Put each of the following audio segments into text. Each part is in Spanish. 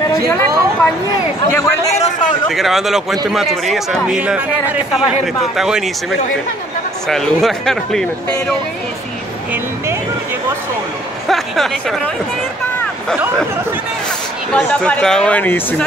Pero yo le acompañé. Llegó el negro solo. Estoy grabando los cuentos en Maturín, esa es Mila. Esto está buenísimo. este. Saluda Carolina. Pero eh, si el negro llegó solo. Y yo le dije, pero este es. No, no soy Germán. Esto está ¿Tú buenísimo.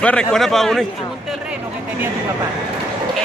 Me recuerda para uno. Un terreno que tenía tu papá.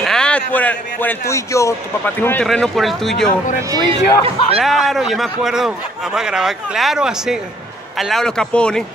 Ah, por el, por el tú y yo. Tu papá tiene un terreno por el tú y yo. Por el tú y yo. Claro, yo me acuerdo. Vamos a grabar. Claro, así. Al lado de los capones.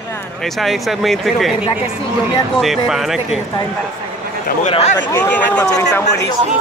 Esa esa mente Pero que. verdad que sí, yo me acordé de de, pana este que- que estaba embarazada. Estamos grabando aquí. Los cuentos de Maturín están buenísimos.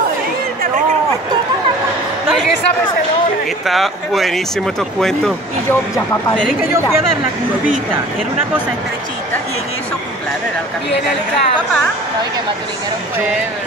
En esa mecedora. Está buenísimo estos cuentos. Y yo, ya papá. Pero es que yo fui a dar la curvita. Era una cosa estrechita y en eso, pues, claro, era el camino. Y en el de tu carro. papá.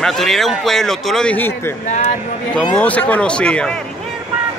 Maturín era un pueblo, tú lo dijiste. Claro, no había- Todo el mundo se conocía. Una mujer, y Germán,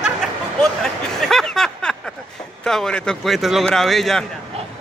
Está bueno estos cuentos, lo grabé ya.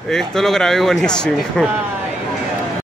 Esto lo grabé buenísimo.